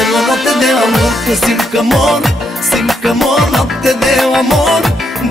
Dă-mi o noapte de amor Că simt că mor Simt că mor Noapte de amor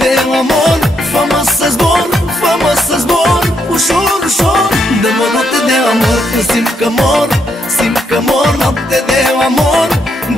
De amor Fă-mă să zbor Fă-mă să zbor Ușor, ușor. Dă-mi o noapte de amor Că simt că mor Simt că mor Noapte de amor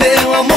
De amor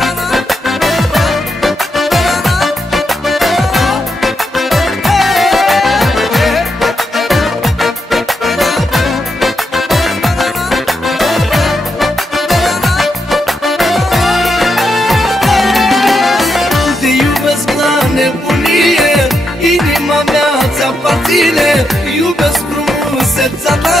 ți-aparține Iubesc frumusețea ta.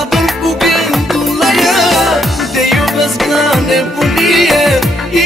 Ador cu gândul la ea Te iubesc la nebunie.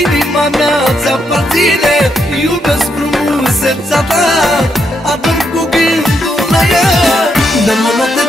Inima mea ți-aparține Iubesc frumusețea ta. Ador cu gândul la ea. Dă-mă noapte de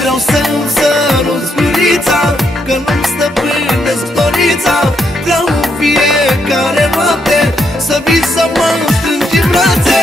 Vreau să-mi săruți viurița Că nu-mi stăpânesc dorița. Vreau în fiecare noapte Să vii să mă strângi în brațe.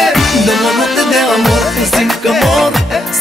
Dă-mă noapte de amor Că simt că mor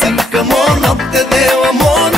Simt că mor. Noapte de amor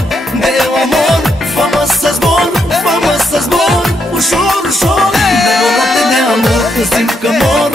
De amor Fă-mă să zbor Fă-mă să zbor. Ușor, ușor. Dă-mă noapte de amor Că simt că mor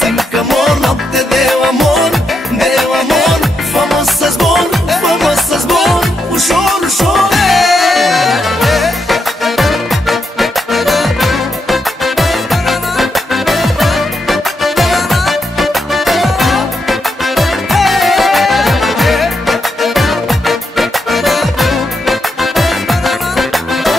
Simt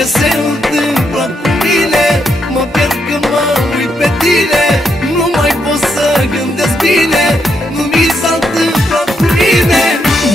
ce se întâmplă cu mine Mă pierd când mă uit pe tine. Nu mai pot să gândesc bine. Nu mi s-a întâmplat cu mine.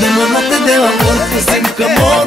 De mă noapte de amor Că simt că mor.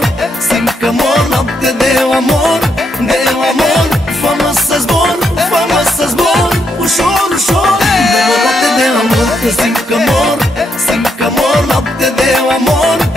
Simt că mor noapte de amor. De amor Fă-mă să zbor Fă-mă să zbor. Ușor, ușor. De mă noapte de amor Că simt că mor. Simt că mor noapte de amor.